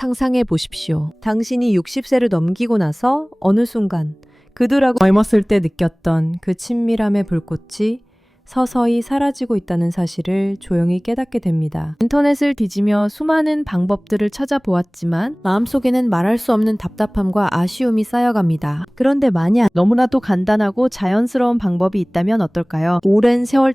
상상해 보십시오. 당신이 60세를 넘기고 나서 어느 순간 그들하고 젊었을 때 느꼈던 그 친밀함의 불꽃이 서서히 사라지고 있다는 사실을 조용히 깨닫게 됩니다. 인터넷을 뒤지며 수많은 방법들을 찾아보았지만 마음속에는 말할 수 없는 답답함과 아쉬움이 쌓여갑니다. 그런데 만약 너무나도 간단하고 자연스러운 방법이 있다면 어떨까요? 오랜 세월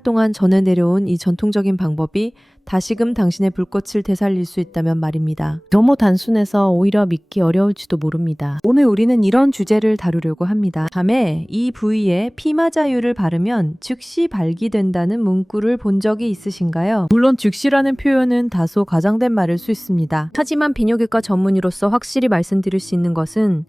동안 전해 내려온 이 전통적인 방법이 다시금 당신의 불꽃을 되살릴 수 있다면 말입니다. 너무 단순해서 오히려 믿기 어려울지도 모릅니다. 오늘 우리는 이런 주제를 다루려고 합니다. 밤에 이 부위에 피마자유를 바르면 즉시 발기된다는 문구를 본 적이 있으신가요? 물론 즉시라는 표현은 다소 과장된 말일 수 있습니다. 하지만 비뇨기과 전문의로서 확실히 말씀드릴 수 있는 것은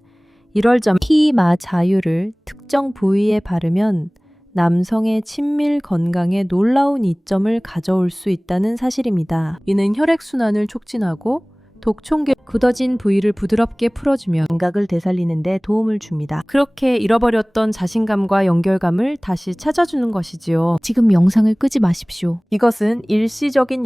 이럴 점 피마 자유를 특정 부위에 바르면 남성의 친밀 건강에 놀라운 이점을 가져올 수 있다는 사실입니다. 이는 혈액순환을 촉진하고 독촉계 굳어진 부위를 부드럽게 풀어주며 감각을 되살리는 데 도움을 줍니다. 그렇게 잃어버렸던 자신감과 연결감을 다시 찾아주는 것이지요. 지금 영상을 끄지 마십시오. 이것은 일시적인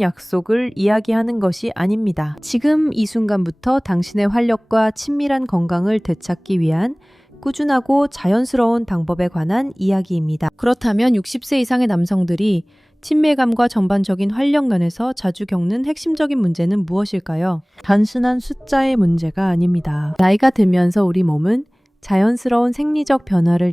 약속을 이야기하는 것이 아닙니다. 지금 이 순간부터 당신의 활력과 친밀한 건강을 되찾기 위한 꾸준하고 자연스러운 방법에 관한 이야기입니다. 그렇다면 60세 이상의 남성들이 친밀감과 전반적인 활력 면에서 자주 겪는 핵심적인 문제는 무엇일까요? 단순한 숫자의 문제가 아닙니다. 나이가 들면서 우리 몸은 자연스러운 생리적 변화를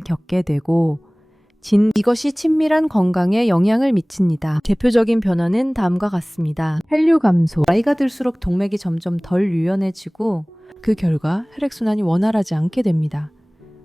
겪게 되고 진 이것이 친밀한 건강에 영향을 미칩니다. 대표적인 변화는 다음과 같습니다. 혈류 감소. 나이가 들수록 동맥이 점점 덜 유연해지고 그 결과 혈액순환이 원활하지 않게 됩니다.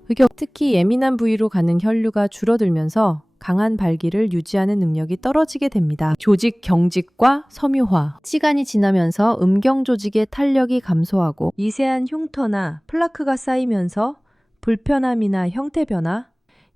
흑역 특히 예민한 부위로 가는 혈류가 줄어들면서 강한 발기를 유지하는 능력이 떨어지게 됩니다. 조직 경직과 섬유화. 시간이 지나면서 음경 조직의 탄력이 감소하고 미세한 흉터나 플라크가 쌓이면서 불편함이나 형태 변화,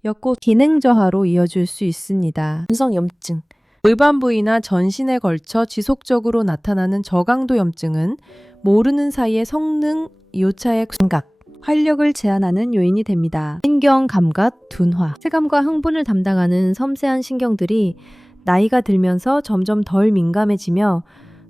였고 기능 저하로 이어질 수 있습니다. 전성 염증. 골반 부위나 전신에 걸쳐 지속적으로 나타나는 저강도 염증은 모르는 사이에 성능 요차의 감각, 활력을 제한하는 요인이 됩니다. 신경 감각 둔화. 체감과 흥분을 담당하는 섬세한 신경들이 나이가 들면서 점점 덜 민감해지며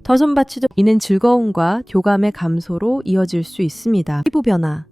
더 손받치도 이는 즐거움과 교감의 감소로 이어질 수 있습니다. 피부 변화.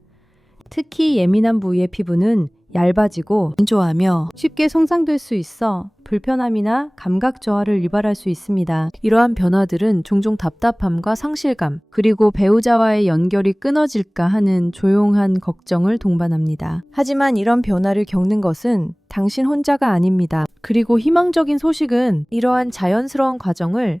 특히 예민한 부위의 피부는 얇아지고 건조하며 쉽게 손상될 수 있어 불편함이나 감각 저하를 유발할 수 있습니다. 이러한 변화들은 종종 답답함과 상실감, 그리고 배우자와의 연결이 끊어질까 하는 조용한 걱정을 동반합니다. 하지만 이런 변화를 겪는 것은 당신 혼자가 아닙니다. 그리고 희망적인 소식은 이러한 자연스러운 과정을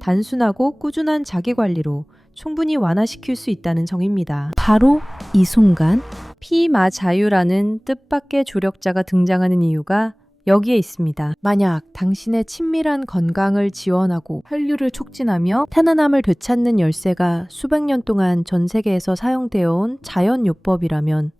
단순하고 꾸준한 자기 관리로 충분히 완화시킬 수 있다는 점입니다. 바로 이 순간 피마자유라는 뜻밖의 조력자가 등장하는 이유가 여기에 있습니다. 만약 당신의 친밀한 건강을 지원하고 혈류를 촉진하며 편안함을 되찾는 열쇠가 수백 년 동안 전 세계에서 사용되어 온 자연요법이라면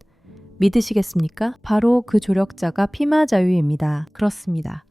믿으시겠습니까? 바로 그 조력자가 피마자유입니다. 그렇습니다.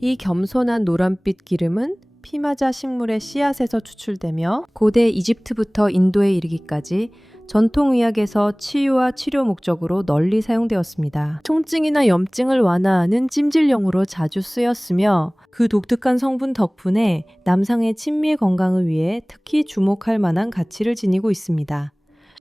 이 겸손한 노란빛 기름은 피마자 식물의 씨앗에서 추출되며 고대 이집트부터 인도에 이르기까지 전통의학에서 치유와 치료 목적으로 널리 사용되었습니다. 통증이나 염증을 완화하는 찜질용으로 자주 쓰였으며 그 독특한 성분 덕분에 남성의 친밀 건강을 위해 특히 주목할 만한 가치를 지니고 있습니다.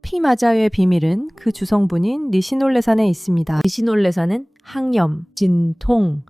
피마자유의 비밀은 그 주성분인 리시놀레산에 있습니다. 리시놀레산은 항염, 진통,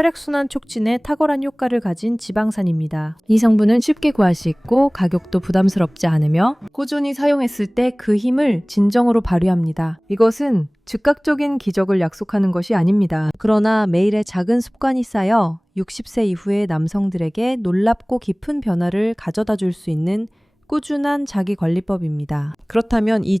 혈액순환 촉진에 탁월한 효과를 가진 지방산입니다. 이 성분은 쉽게 구할 수 있고 가격도 부담스럽지 않으며 꾸준히 사용했을 때 그 힘을 진정으로 발휘합니다. 이것은 즉각적인 기적을 약속하는 것이 아닙니다. 그러나 매일의 작은 습관이 쌓여 60세 이후의 남성들에게 놀랍고 깊은 변화를 가져다 줄 수 있는 꾸준한 자기 관리법입니다. 그렇다면 이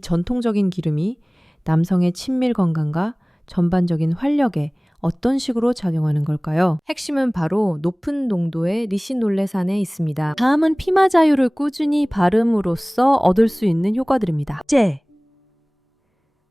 전통적인 기름이 남성의 친밀 건강과 전반적인 활력에 어떤 식으로 작용하는 걸까요? 핵심은 바로 높은 농도의 리시놀레산에 있습니다. 다음은 피마 자유를 꾸준히 바름으로써 얻을 수 있는 효과들입니다. 제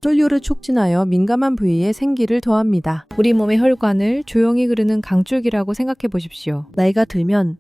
혈류를 촉진하여 민감한 부위에 생기를 더합니다. 우리 몸의 혈관을 조용히 흐르는 강줄기라고 생각해 보십시오. 나이가 들면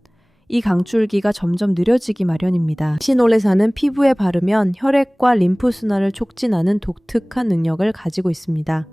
이 강줄기가 점점 느려지기 마련입니다. 시놀레산은 피부에 바르면 혈액과 림프 순환을 촉진하는 독특한 능력을 가지고 있습니다.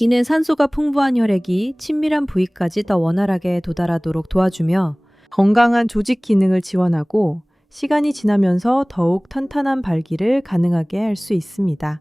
이는 산소가 풍부한 혈액이 친밀한 부위까지 더 원활하게 도달하도록 도와주며 건강한 조직 기능을 지원하고 시간이 지나면서 더욱 탄탄한 발기를 가능하게 할 수 있습니다.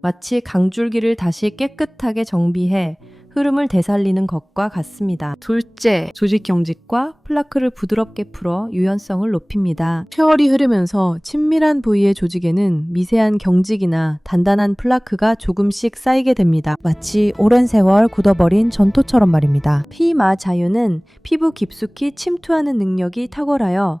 마치 강줄기를 다시 깨끗하게 정비해 흐름을 되살리는 것과 같습니다. 둘째, 조직 경직과 플라크를 부드럽게 풀어 유연성을 높입니다. 세월이 흐르면서 친밀한 부위의 조직에는 미세한 경직이나 단단한 플라크가 조금씩 쌓이게 됩니다. 마치 오랜 세월 굳어버린 전토처럼 말입니다. 피마 자유는 피부 깊숙이 침투하는 능력이 탁월하여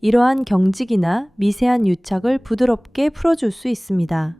이러한 경직이나 미세한 유착을 부드럽게 풀어줄 수 있습니다.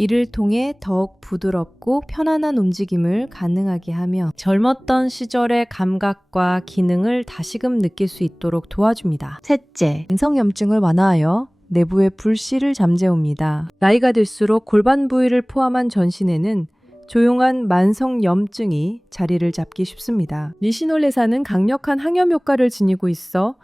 이를 통해 더욱 부드럽고 편안한 움직임을 가능하게 하며 젊었던 시절의 감각과 기능을 다시금 느낄 수 있도록 도와줍니다. 셋째, 인성염증을 완화하여 내부의 불씨를 잠재웁니다. 나이가 들수록 골반 부위를 포함한 전신에는 조용한 만성 염증이 자리를 잡기 쉽습니다. 리시놀레사는 강력한 항염 효과를 지니고 있어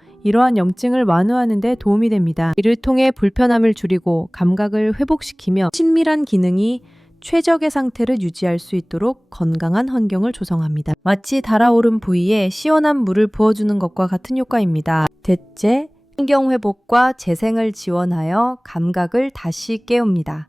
이러한 염증을 완화하는 데 도움이 됩니다. 이를 통해 불편함을 줄이고 감각을 회복시키며 친밀한 기능이 최적의 상태를 유지할 수 있도록 건강한 환경을 조성합니다. 마치 달아오른 부위에 시원한 물을 부어주는 것과 같은 효과입니다. 대체 신경 회복과 재생을 지원하여 감각을 다시 깨웁니다.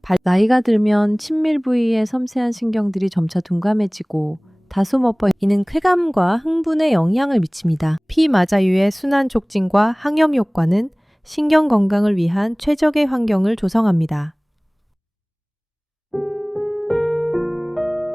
발- 나이가 들면 친밀 부위의 섬세한 신경들이 점차 둔감해지고 다소 멎어 이는 쾌감과 흥분에 영향을 미칩니다. 피마자유의 순환 촉진과 항염 효과는 신경 건강을 위한 최적의 환경을 조성합니다.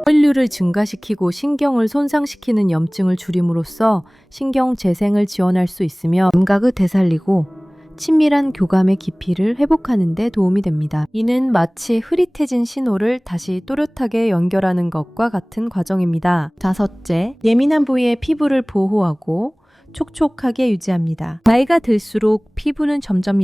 혈류를 증가시키고 신경을 손상시키는 염증을 줄임으로써 신경 재생을 지원할 수 있으며 감각을 되살리고 친밀한 교감의 깊이를 회복하는 데 도움이 됩니다. 이는 마치 흐릿해진 신호를 다시 또렷하게 연결하는 것과 같은 과정입니다. 다섯째, 예민한 부위의 피부를 보호하고 촉촉하게 유지합니다. 나이가 들수록 피부는 점점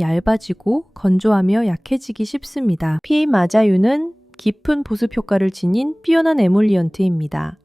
얇아지고 건조하며 약해지기 쉽습니다. 피 마자유는 깊은 보습 효과를 지닌 뛰어난 에몰리언트입니다.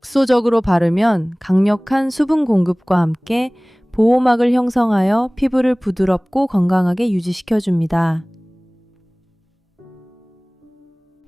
국소적으로 바르면 강력한 수분 공급과 함께 보호막을 형성하여 피부를 부드럽고 건강하게 유지시켜줍니다.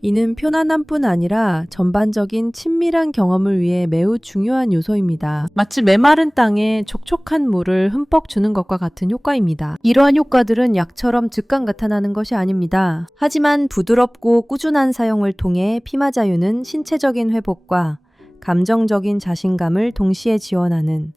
이는 편안함뿐 아니라 전반적인 친밀한 경험을 위해 매우 중요한 요소입니다. 마치 메마른 땅에 촉촉한 물을 흠뻑 주는 것과 같은 효과입니다. 이러한 효과들은 약처럼 즉각 나타나는 것이 아닙니다. 하지만 부드럽고 꾸준한 사용을 통해 피마자유는 신체적인 회복과 감정적인 자신감을 동시에 지원하는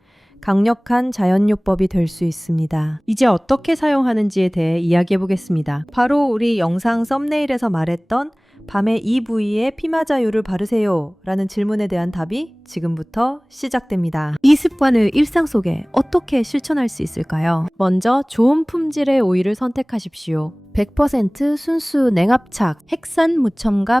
강력한 자연요법이 될 수 있습니다. 이제 어떻게 사용하는지에 대해 이야기해 보겠습습니다. 바로 우리 영상 썸네일에서 말했던 밤에 이 부위에 피마자유를 바르세요 라는 질문에 대한 답이 지금부터 시작됩니다. 이 습관을 일상 속에 어떻게 실천할 수 있을까요? 먼저 좋은 품질의 오일을 선택하십시오. 100% 순수 냉압착, 핵산 무첨가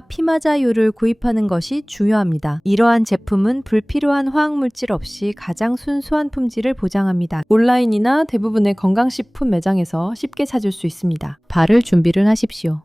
피마자유를 구입하는 것이 중요합니다. 이러한 제품은 불필요한 화학물질 없이 가장 순수한 품질을 보장합니다. 온라인이나 대부분의 건강식품 매장에서 쉽게 찾을 수 있습니다. 바를 준비를 하십시오.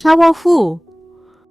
샤워 후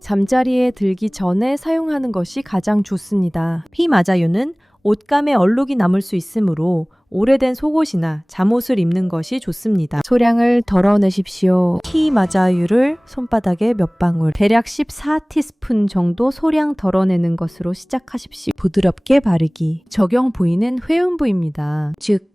잠자리에 들기 전에 사용하는 것이 가장 좋습니다. 피마자유는 옷감에 얼룩이 남을 수 있으므로 오래된 속옷이나 잠옷을 입는 것이 좋습니다. 소량을 덜어내십시오. 피마자유를 손바닥에 몇 방울, 대략 14티스푼 정도 소량 덜어내는 것으로 시작하십시오. 부드럽게 바르기. 적용 부위는 회음 부위입니다. 즉,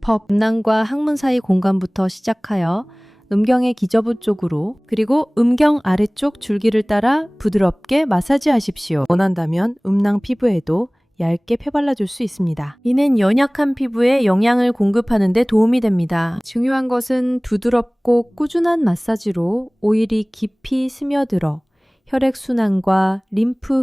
법, 음낭과 항문 사이 공간부터 시작하여 음경의 기저부 쪽으로 그리고 음경 아래쪽 줄기를 따라 부드럽게 마사지하십시오. 원한다면 음낭 피부에도 얇게 펴발라 줄 수 있습니다. 이는 연약한 피부에 영양을 공급하는 데 도움이 됩니다. 중요한 것은 부드럽고 꾸준한 마사지로 오일이 깊이 스며들어 혈액순환과 림프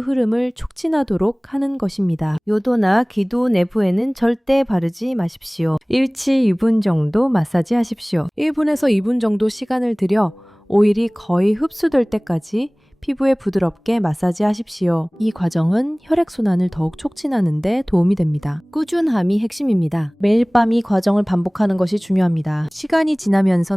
흐름을 촉진하도록 하는 것입니다. 요도나 기도 내부에는 절대 바르지 마십시오. 1치 2분 정도 마사지 하십시오. 1분에서 2분 정도 시간을 들여 오일이 거의 흡수될 때까지 피부에 부드럽게 마사지 하십시오. 이 과정은 혈액순환을 더욱 촉진하는데 도움이 됩니다. 꾸준함이 핵심입니다. 매일 밤 이 과정을 반복하는 것이 중요합니다. 시간이 지나면서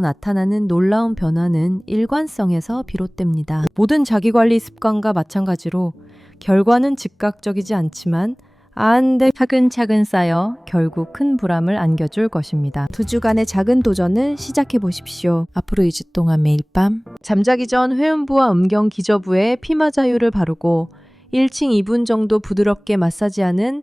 나타나는 놀라운 변화는 일관성에서 비롯됩니다. 모든 자기관리 습관과 마찬가지로 결과는 즉각적이지 않지만 안데 차근차근 쌓여 결국 큰 불암을 안겨줄 것입니다. 두 주간의 작은 도전을 시작해 보십시오. 앞으로 2주 동안 매일 밤 잠자기 전 회음부와 음경 기저부에 피마자유를 바르고 1층 2분 정도 부드럽게 마사지하는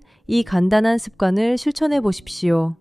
이 간단한 습관을 실천해 보십시오.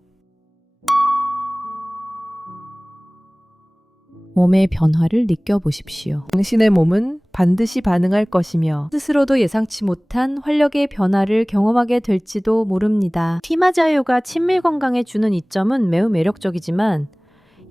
몸의 변화를 느껴보십시오. 당신의 몸은 반드시 반응할 것이며 스스로도 예상치 못한 활력의 변화를 경험하게 될지도 모릅니다. 피마자유가 친밀 건강에 주는 이점은 매우 매력적이지만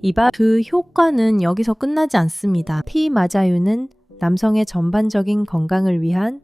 이바 그 효과는 여기서 끝나지 않습니다. 피마자유는 남성의 전반적인 건강을 위한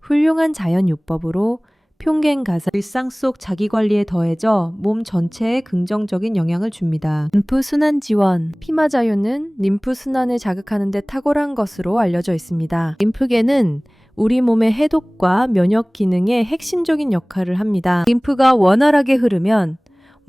훌륭한 자연 요법으로 평갱 가사 일상 속 자기 관리에 더해져 몸 전체에 긍정적인 영향을 줍니다. 림프 순환 지원 피마 자유는 림프 순환을 자극하는 데 탁월한 것으로 알려져 있습니다. 림프계는 우리 몸의 해독과 면역 기능에 핵심적인 역할을 합니다. 림프가 원활하게 흐르면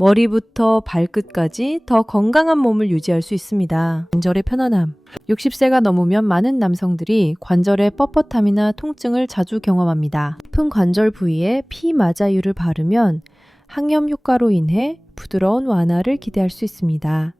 머리부터 발끝까지 더 건강한 몸을 유지할 수 있습니다. 관절의 편안함. 60세가 넘으면 많은 남성들이 관절의 뻣뻣함이나 통증을 자주 경험합니다. 높은 관절 부위에 피마자유를 바르면 항염 효과로 인해 부드러운 완화를 기대할 수 있습니다.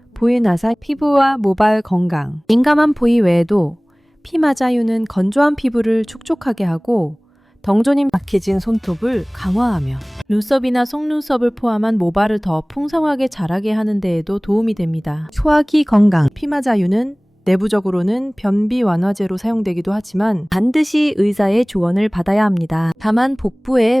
보이나사 피부와 모발 건강. 민감한 부위 외에도 피마자유는 건조한 피부를 촉촉하게 하고 덩존이 막혀진 손톱을 강화하며 눈썹이나 속눈썹을 포함한 모발을 더 풍성하게 자라게 하는 데에도 도움이 됩니다. 소화기 건강 피마자유는 내부적으로는 변비 완화제로 사용되기도 하지만 반드시 의사의 조언을 받아야 합니다. 다만 복부에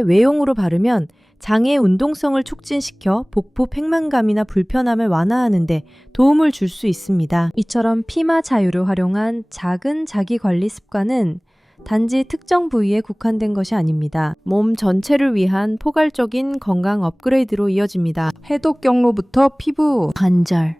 외용으로 바르면 장의 운동성을 촉진시켜 복부 팽만감이나 불편함을 완화하는데 도움을 줄 수 있습니다. 이처럼 피마 자유를 활용한 작은 자기 관리 습관은 단지 특정 부위에 국한된 것이 아닙니다. 몸 전체를 위한 포괄적인 건강 업그레이드로 이어집니다. 해독 경로부터 피부, 관절,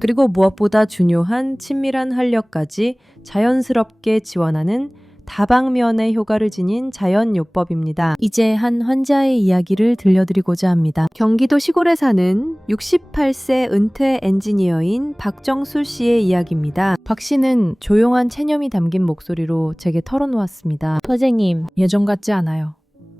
그리고 무엇보다 중요한 친밀한 활력까지 자연스럽게 지원하는 다방면의 효과를 지닌 자연요법입니다. 이제 한 환자의 이야기를 들려드리고자 합니다. 경기도 시골에 사는 68세 은퇴 엔지니어인 박정술 씨의 이야기입니다. 박 씨는 조용한 체념이 담긴 목소리로 제게 털어놓았습니다. 선생님, 예전 같지 않아요.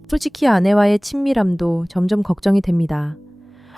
솔직히 아내와의 친밀함도 점점 걱정이 됩니다.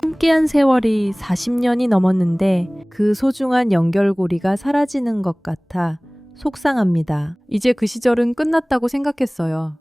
함께한 세월이 40년이 넘었는데 그 소중한 연결고리가 사라지는 것 같아 속상합니다. 이제 그 시절은 끝났다고 생각했어요.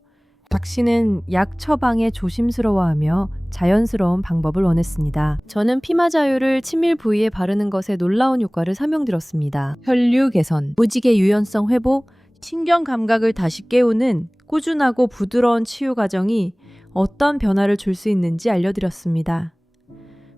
박 씨는 약 처방에 조심스러워하며 자연스러운 방법을 원했습니다. 저는 피마자유를 친밀 부위에 바르는 것에 놀라운 효과를 설명드렸습니다. 혈류 개선, 무지개 유연성 회복, 신경 감각을 다시 깨우는 꾸준하고 부드러운 치유 과정이 어떤 변화를 줄 수 있는지 알려드렸습니다.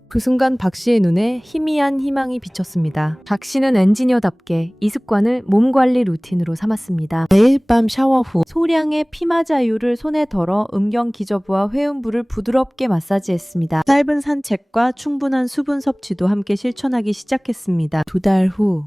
그 순간 박 씨의 눈에 희미한 희망이 비쳤습니다. 박 씨는 엔지니어답게 이 습관을 몸 관리 루틴으로 삼았습니다. 매일 밤 샤워 후 소량의 피마자유를 손에 덜어 음경 기저부와 회음부를 부드럽게 마사지했습니다. 짧은 산책과 충분한 수분 섭취도 함께 실천하기 시작했습니다. 두 달 후.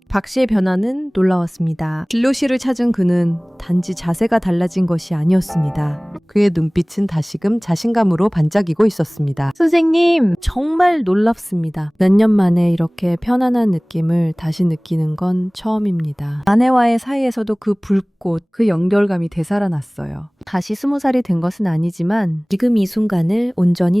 박 씨의 변화는 놀라웠습니다. 진료실을 찾은 그는 단지 자세가 달라진 것이 아니었습니다. 그의 눈빛은 다시금 자신감으로 반짝이고 있었습니다. 선생님, 정말 놀랍습니다. 몇 년 만에 이렇게 편안한 느낌을 다시 느끼는 건 처음입니다. 아내와의 사이에서도 그 불꽃, 그 연결감이 되살아났어요. 다시 스무 살이 된 것은 아니지만 지금 이 순간을 온전히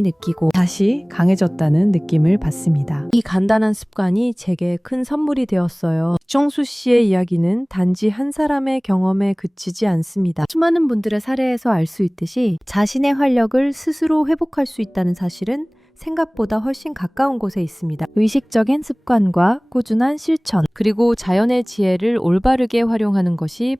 느끼고 다시 강해졌다는 느낌을 받습니다. 이 간단한 습관이 제게 큰 선물이 되었어요. 정수 씨의 이야기는 단지 한 사람의 경험에 그치지 않습니다. 수많은 분들의 사례에서 알 수 있듯이 자신의 활력을 스스로 회복할 수 있다는 사실은 생각보다 훨씬 가까운 곳에 있습니다. 의식적인 습관과 꾸준한 실천, 그리고 자연의 지혜를 올바르게 활용하는 것이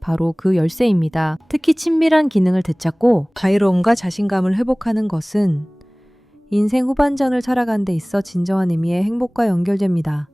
바로 그 열쇠입니다. 특히 친밀한 기능을 되찾고 자유로움과 자신감을 회복하는 것은 인생 후반전을 살아가는 데 있어 진정한 의미의 행복과 연결됩니다.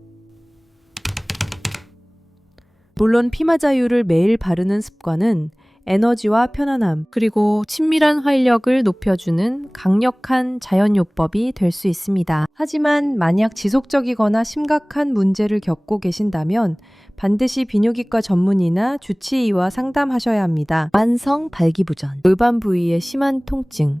물론 피마자유를 매일 바르는 습관은 에너지와 편안함, 그리고 친밀한 활력을 높여주는 강력한 자연요법이 될 수 있습니다. 하지만 만약 지속적이거나 심각한 문제를 겪고 계신다면 반드시 비뇨기과 전문의나 주치의와 상담하셔야 합니다. 만성 발기부전, 골반 부위의 심한 통증,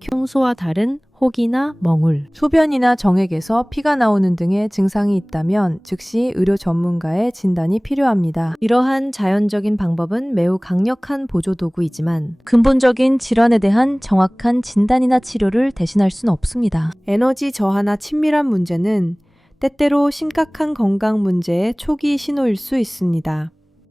평소와 다른 혹이나 멍울, 소변이나 정액에서 피가 나오는 등의 증상이 있다면 즉시 의료 전문가의 진단이 필요합니다. 이러한 자연적인 방법은 매우 강력한 보조 도구이지만 근본적인 질환에 대한 정확한 진단이나 치료를 대신할 수는 없습니다. 에너지 저하나 친밀한 문제는 때때로 심각한 건강 문제의 초기 신호일 수 있습니다.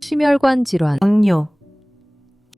심혈관 질환, 당뇨,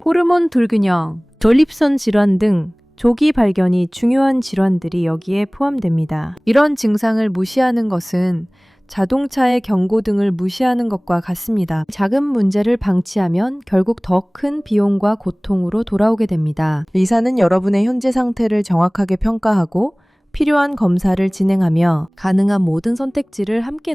호르몬 불균형, 전립선 질환 등 조기 발견이 중요한 질환들이 여기에 포함됩니다. 이런 증상을 무시하는 것은 자동차의 경고 등을 무시하는 것과 같습니다. 작은 문제를 방치하면 결국 더 큰 비용과 고통으로 돌아오게 됩니다. 의사는 여러분의 현재 상태를 정확하게 평가하고 필요한 검사를 진행하며 가능한 모든 선택지를 함께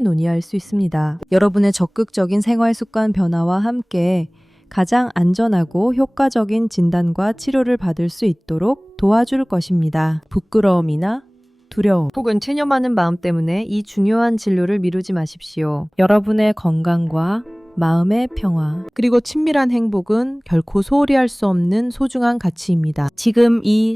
논의할 수 있습니다. 여러분의 적극적인 생활 습관 변화와 함께 가장 안전하고 효과적인 진단과 치료를 받을 수 있도록 도와줄 것입니다. 부끄러움이나 두려움 혹은 체념하는 마음 때문에 이 중요한 진료를 미루지 마십시오. 여러분의 건강과 마음의 평화 그리고 친밀한 행복은 결코 소홀히 할 수 없는 소중한 가치입니다. 지금 이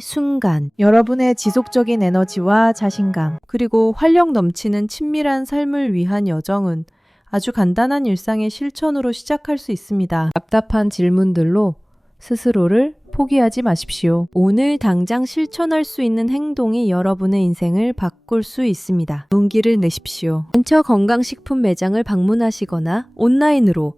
순간 여러분의 지속적인 에너지와 자신감 그리고 활력 넘치는 친밀한 삶을 위한 여정은 아주 간단한 일상의 실천으로 시작할 수 있습니다. 답답한 질문들로 스스로를 포기하지 마십시오. 오늘 당장 실천할 수 있는 행동이 여러분의 인생을 바꿀 수 있습니다. 용기를 내십시오. 근처 건강식품 매장을 방문하시거나 온라인으로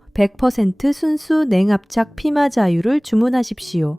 100% 순수 냉압착 피마 자유를 주문하십시오.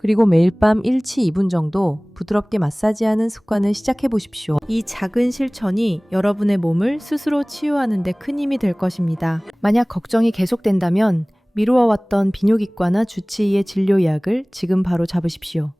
그리고 매일 밤 1치 2분 정도 부드럽게 마사지하는 습관을 시작해 보십시오. 이 작은 실천이 여러분의 몸을 스스로 치유하는 데 큰 힘이 될 것입니다. 만약 걱정이 계속된다면 미루어 왔던 비뇨기과나 주치의의 진료 예약을 지금 바로 잡으십시오.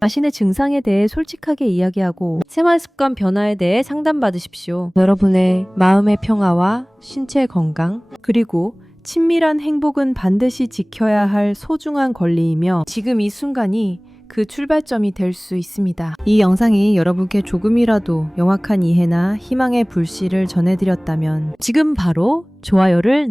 자신의 증상에 대해 솔직하게 이야기하고 생활 습관 변화에 대해 상담받으십시오. 여러분의 마음의 평화와 신체 건강 그리고 친밀한 행복은 반드시 지켜야 할 소중한 권리이며 지금 이 순간이 그 출발점이 될 수 있습니다. 이 영상이 여러분께 조금이라도 명확한 이해나 희망의 불씨를 전해드렸다면 지금 바로 좋아요를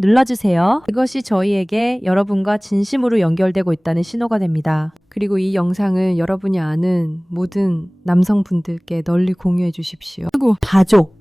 눌러주세요. 그것이 저희에게 여러분과 진심으로 연결되고 있다는 신호가 됩니다. 그리고 이 영상을 여러분이 아는 모든 남성분들께 널리 공유해 주십시오. 그리고 가족,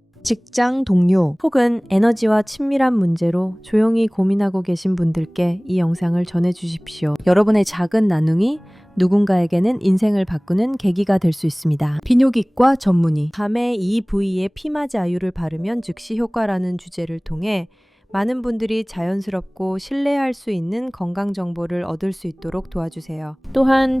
직장 동료 혹은 에너지와 친밀한 문제로 조용히 고민하고 계신 분들께 이 영상을 전해 주십시오. 여러분의 작은 나눔이 누군가에게는 인생을 바꾸는 계기가 될 수 있습니다. 비뇨기과 전문의 밤에 이 부위에 피마지 아유를 바르면 즉시 효과라는 주제를 통해 많은 분들이 자연스럽고 신뢰할 수 있는 건강 정보를 얻을 수 있도록 도와주세요. 또한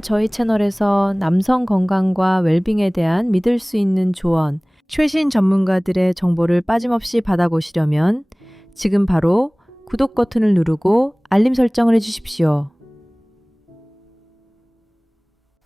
저희 채널에서 남성 건강과 웰빙에 대한 믿을 수 있는 조언, 최신 전문가들의 정보를 빠짐없이 받아보시려면 지금 바로 구독 버튼을 누르고 알림 설정을 해주십시오.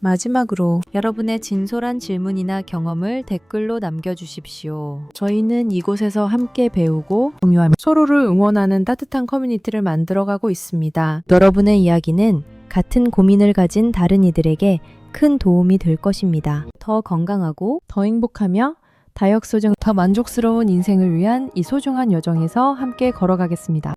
마지막으로 여러분의 진솔한 질문이나 경험을 댓글로 남겨주십시오. 저희는 이곳에서 함께 배우고 공유하며 서로를 응원하는 따뜻한 커뮤니티를 만들어가고 있습니다. 여러분의 이야기는 같은 고민을 가진 다른 이들에게 큰 도움이 될 것입니다. 더 건강하고 더 행복하며 다역소중 더 만족스러운 인생을 위한 이 소중한 여정에서 함께 걸어가겠습니다.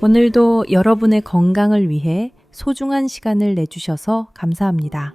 오늘도 여러분의 건강을 위해 소중한 시간을 내주셔서 감사합니다.